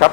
ครับ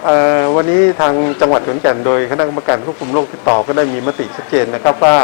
วันนี้ทางจังหวัดขอนแก่นโดยคณะกรรมการควบคุมโรคติดต่อก็ได้มีมติชัดเจนนะครับว่า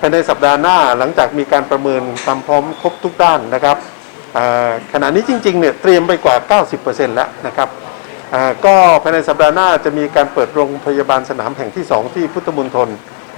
ภายในสัปดาห์หน้าหลังจากมีการประเมินความพร้อมครบทุกด้านนะครับขณะนี้จริงๆเนี่ยเตรียมไปกว่า 90%แล้วนะครับก็ภายในสัปดาห์หน้าจะมีการเปิดโรงพยาบาลสนามแห่งที่ 2 ที่พุทธมณฑล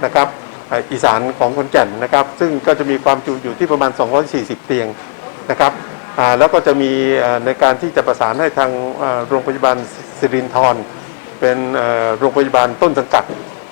นะครับอ,อีสานของขอนแก่นนะครับ ซึ่งก็จะมีความจุอยู่ที่ประมาณ 240 เตียงนะครับ แล้วก็จะมีในการที่จะประสานให้ทางโรงพยาบาลสิรินธรเป็นโรงพยาบาลต้นสังกัด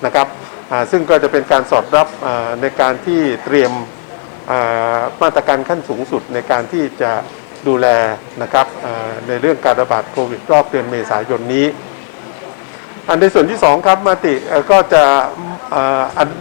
นะครับซึ่งก็จะเป็นการสอดรับในการที่เตรียมมาตรการขั้นสูงสุดในการที่จะดูแลนะครับในเรื่องการระบาดโควิดรอบเดือนเมษายนนี้ อันในส่วนที่สองครับมติก็จะ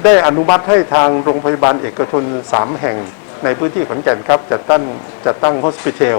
ได้อนุมัติให้ทางโรงพยาบาลเอกชน 3 แห่ง ในพื้นที่ขอนแก่นครับจัดตั้งจัดตั้งโฮสพิทล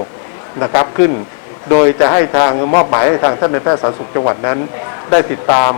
นะครับขึ้น โดยจะให้ทางมอบหมายให้ทางท่านในแพทย์สาธารณสุขจังหวัดนั้น ได้ติดตาม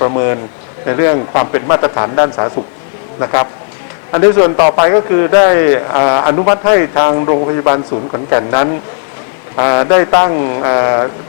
ประเมินในเรื่องความเป็นมาตรฐานด้านสาธารณสุขนะครับอันในส่วนต่อไปก็คือได้อนุมัติให้ทางโรงพยาบาลศูนย์ขอนแก่นนั้นได้ตั้ง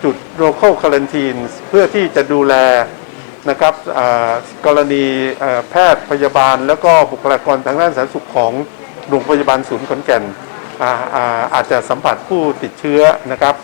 จุดโ o ค a l ค u ร r นทีนเพื่อที่จะดูแลนะครับกรณีแพทย์พยาบาล แล้วก็บุคลากรทางด้านสาธารณสุขของ โรงพยาบาลศูนย์ขอนแก่นอาอาอาจจะสัมผัสผู้ติดเชื้อนะครับ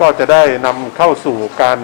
ก็จะได้นำเข้าสู่การ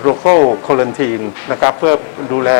โ o ค a l ค u ร r นทีนนะครับเพื่อดูแล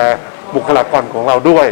บุคลากรของเราด้วย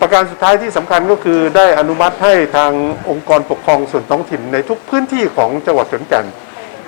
ประการสุดท้ายที่สำคัญก็คือได้อนุมัติให้ทางองค์กรปกครองส่วนท้องถิ่นในทุกพื้นที่ของจังหวัดขอนแก่น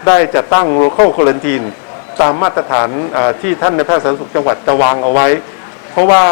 ได้จะตั้ง local quarantine ตามมาตรฐานที่ท่านในายแพทย์สาธารณสุขจังหวัดจะวางเอาไว้ เพราะว่า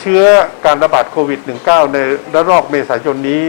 เชื้อการระบาดโควิด -19 ในระลอกเมษายนนี้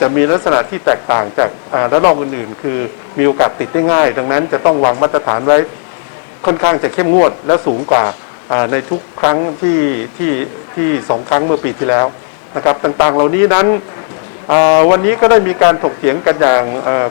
จะมีลักษณะที่แตกต่างจากระลอกอื่นๆ คือมีโอกาสติดได้ง่าย ดังนั้นจะต้องวางมาตรฐานไว้ค่อนข้างจะเข้มงวดและสูงกว่าในทุกครั้งที่ที่ที่สองครั้งเมื่อปีที่แล้วนะครับต่างๆ เหล่านี้นั้นวันนี้ก็ได้มีการถกเถียงกันอย่าง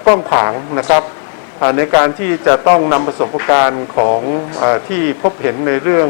กว้างขวางนะครับในการที่จะต้องนำประสบการณ์ของอที่พบเห็นในเรื่อง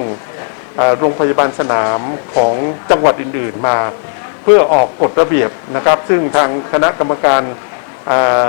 โรงพยาบาลสนามของจังหวัดอื่น ๆ มา เพื่อออกกฎระเบียบนะครับ ซึ่งทางคณะกรรมการ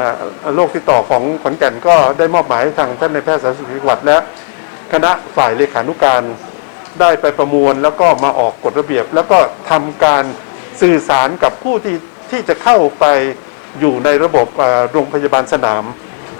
าโรคติดต่อของขอนแก่นก็ได้มอบหมายทางท่านในแพทย์สาธารณสุขจังหวัดและคณะฝ่ายเลขานุการได้ไปประมวลแล้วก็มาออกกฎระเบียบ แล้วก็ทำการสื่อสารกับผู้ที่ที่จะเข้าไปอยู่ในระบบโรงพยาบาลสนาม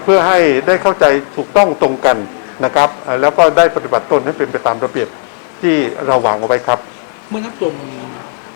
เพื่อให้ได้เข้าใจถูกต้องตรงกันนะครับ แล้วก็ได้ปฏิบัติตนให้เป็นไปตามระเบียบ ที่เราวางเอาไว้ครับ เมื่อนับรวม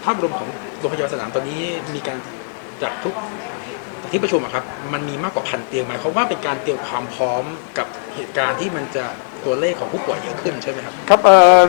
ภาพรวมของโรงพยาบาลสนามตอนนี้มีการจัดทุกที่ประชุมอะครับ มันมีมากกว่าพันเตียงหมายความว่าเป็นการเตรียมความพร้อมกับเหตุการณ์ที่มันจะตัวเลขของผู้ป่วยเยอะขึ้นใช่ไหมครับ ครับเอ่อ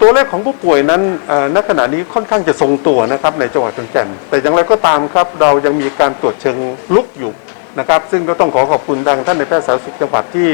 ตัวเลขของผู้ป่วยนั้นเอ่อณขณะนี้ค่อนข้างจะทรงตัวนะครับในจังหวัดขอนแก่นแต่อย่างไรก็ตามครับ เรายังมีการตรวจเชิงลุกอยู่นะครับ ซึ่งก็ต้องขอขอบคุณทางท่านในายแพทย์สาธารณสุขจังหวัดที่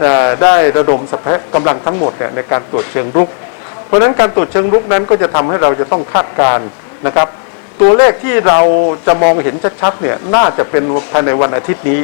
เอ่อได้ระดมสัพพะกำลังทั้งหมดเนี่ยในการตรวจเชิงรุกเพ ราะฉะนั้นการตรวจเชิงรุกนั้นก็จะทำให้เราจะต้องคาดการณ์นะครับ ตัวเลขที่เราจะมองเห็นชัดๆเนี่ยน่าจะเป็นภายในวันอาทิตย์นี้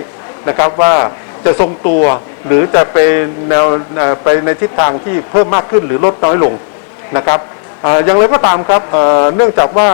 นะครับว่าจะทรงตัวหรือจะเป็นแนวไปในทิศทางที่เพิ่มมากขึ้นหรือลดน้อยลงนะครับอย่างไรก็ตามครับเนื่องจากว่า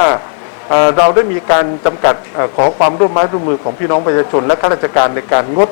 เราได้มีการจำกัดเอ่อขอความร่วมไม้ร่วมมือของพี่น้องประชาชน และข้าราชการในการงด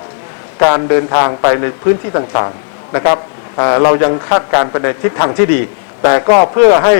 การเดินทางไปในพื้นที่ต่างๆนะครับเอ่อเรายังคาดการณ์ไปในทิศทางที่ดี แต่ก็เพื่อให้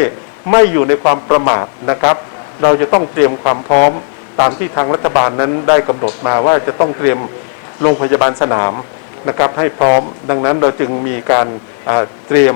ไม่อยู่ในความประมาทนะครับ เราจะต้องเตรียมความพร้อมตามที่ทางรัฐบาลนั้นได้กำหนดมาว่าจะต้องเตรียมโรงพยาบาลสนามนะครับให้พร้อม ดังนั้นเราจึงมีการเตรียม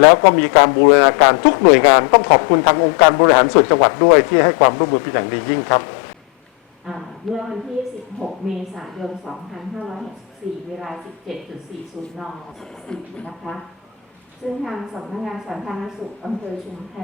แล้วก็มีการบูรณาการทุกหน่วยงาน ต้องขอบคุณทางองค์การบริหารส่วนจังหวัดด้วยที่ให้ความร่วมมือเป็นอย่างดียิ่งครับเมื่อวันที่ 16 เมษายน 2564 เวลา 17.40 น 4 นะคะ ซึ่งทางสำนักงานสาธารณสุขอำเภอชุมแพ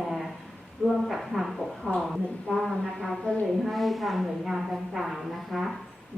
ร่วมกับทางปกครอง19นะคะ ก็เลยให้ทางหน่วยงานต่างๆนะคะ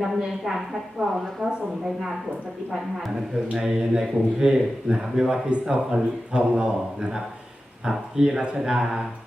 ดำเนินการคัดกรองแล้วก็ส่งรายงานผลปฏิบัติงานบันเทิงในในกรุงเทพนะครับไม่ว่าคริสตัลทองหล่อนะครับผับที่รัชดา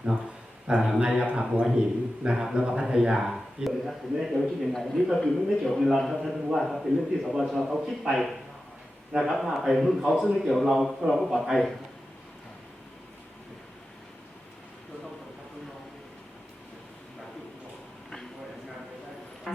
เนาะเอ่อมายาผับหัวหินนะครับ แล้วก็พัทยาเลยครับถึงแม้จะไม่คิดยังไงอันนี้ก็คือไม่เกี่ยวกับเราครับท่านผู้ว่าครับเป็นเรื่องที่สบชเขาคิดไปนะครับว่าไปรุ่นเขาซึ่งไม่เกี่ยวกับเราเราก็ปลอดภัย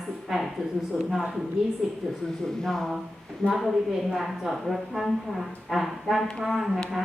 18.00 น ถึง 20.00 น ณ บริเวณลานจอดรถข้างทางอ่าด้านข้างนะคะ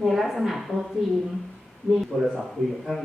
ในลักษณะโต๊ะจีนโทรศัพท์คุยกับท่าน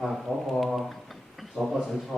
อ่าผอสปสช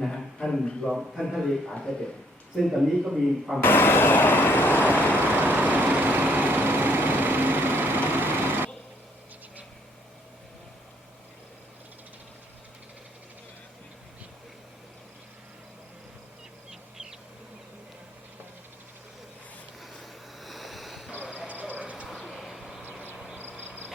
นะฮะท่านรองท่านท่านเลขาจเด็ดซึ่งตอนนี้ก็มีความ